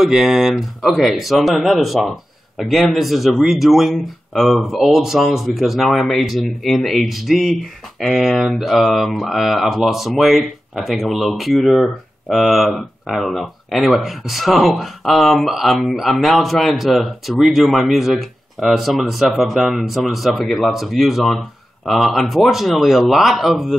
again. Okay, so I'm doing another song. Again, this is a redoing of old songs because now I'm aging in HD and um, uh, I've lost some weight. I think I'm a little cuter. Uh, I don't know. Anyway, so um, I'm I'm now trying to to redo my music. Uh, some of the stuff I've done and some of the stuff I get lots of views on. Uh, unfortunately, a lot of the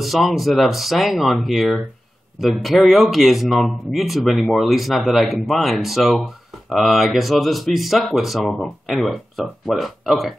songs that I've sang on here the karaoke isn't on YouTube anymore, at least not that I can find. So uh, I guess I'll just be stuck with some of them. Anyway, so whatever. Okay,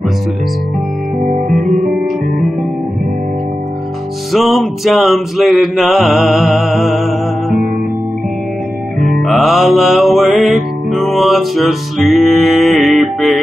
let's do this. Sometimes late at night, I'll awake and watch her sleeping.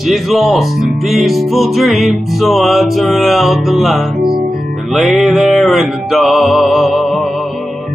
She's lost in peaceful dreams, so I turn out the lights and lay there in the dark.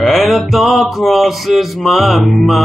And a thought crosses my mind.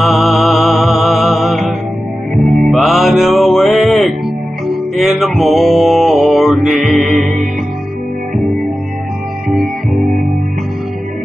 If I never wake in the morning,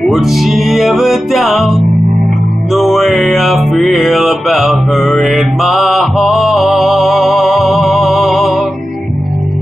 would she ever doubt? The way I feel about her in my heart.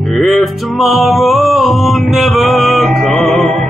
If tomorrow never comes,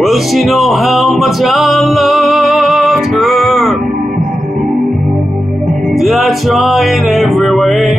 will she know how much I loved her? Did I try in every way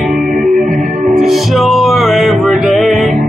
to show her every day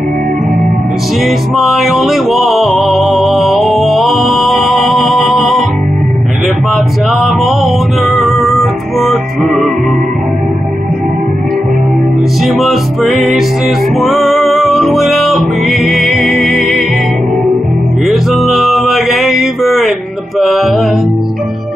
that she's my only one? Must face this world without me. Is the love I gave her in the past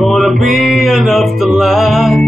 gonna be enough to last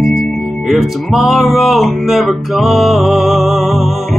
if tomorrow never comes?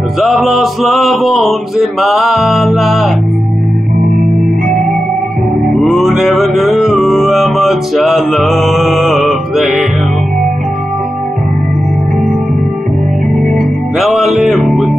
Cause I've lost loved ones in my life who never knew how much I loved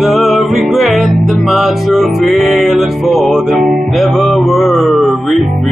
the regret that my true feelings for them never were revealed.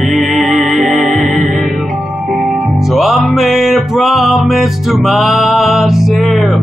So I made a promise to myself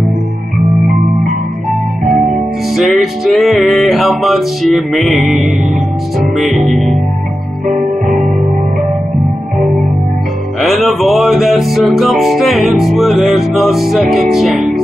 to say each day how much she means to me. and avoid that circumstance where there's no second chance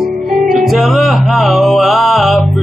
to tell her how I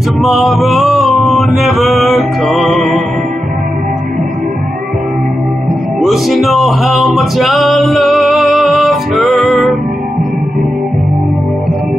tomorrow never comes, will she know how much I love her?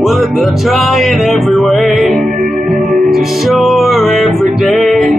Will it try in every way to show her every day?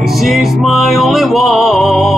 That she's my only one.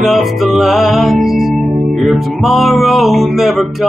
Enough to last if tomorrow never comes.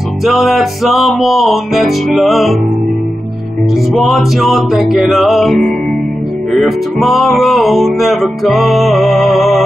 So tell that someone that you love just what you're thinking of if tomorrow never comes.